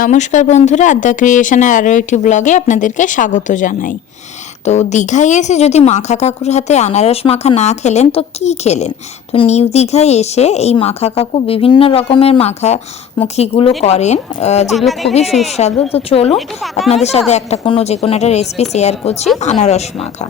নমস্কার বন্ধুরা আদ্যা ক্রিয়েশনের আরও একটি ব্লগে আপনাদেরকে স্বাগত জানাই। তো দীঘায় এসে যদি মাখা কাকুর হাতে আনারস মাখা না খেলেন তো কি খেলেন? তো নিউ দীঘায় এসে এই মাখা কাকু বিভিন্ন রকমের মাখা মুখিগুলো করেন যেগুলো খুবই সুস্বাদু। তো চলুন আপনাদের সাথে একটা কোনো যে কোনো একটা রেসিপি শেয়ার করছি আনারস মাখা।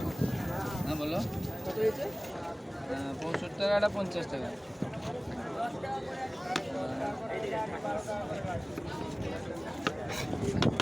হ্যাঁ পঞ্চাশ টাকা।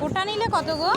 ওটা নিলে কত গো?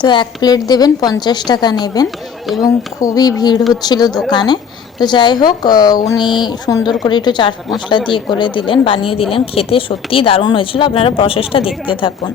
তো এক প্লেট দেবেন পঞ্চাশ টাকা নেবেন এবং খুবই ভিড় হচ্ছিল দোকানে। তো যাই হোক উনি সুন্দর করে একটু চাট মশলা দিয়ে করে দিলেন বানিয়ে দিলেন খেতে সত্যিই দারুণ হয়েছিল। আপনারা প্রসেসটা দেখতে থাকুন।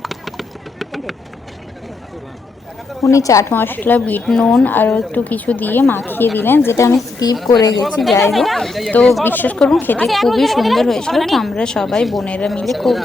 উনি চাট মশলা, বিট নুন আরও একটু কিছু দিয়ে মাখিয়ে দিলেন, যেটা আমি স্কিপ করে গেছি, যাই হোক। তো বিশ্বাস করুন, খেতে খুবই সুন্দর হয়েছিল, তো আমরা সবাই বোনেরা মিলে খুব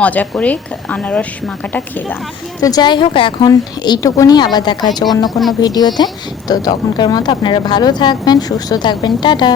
মজা করে আনারস মাখাটা খেলাম। তো যাই হোক, এখন এইটুকুনি, আবার দেখা হচ্ছে অন্য কোনো ভিডিওতে। তো তখনকার মতো আপনারা ভালো থাকবেন, সুস্থ থাকবেন, টাটা।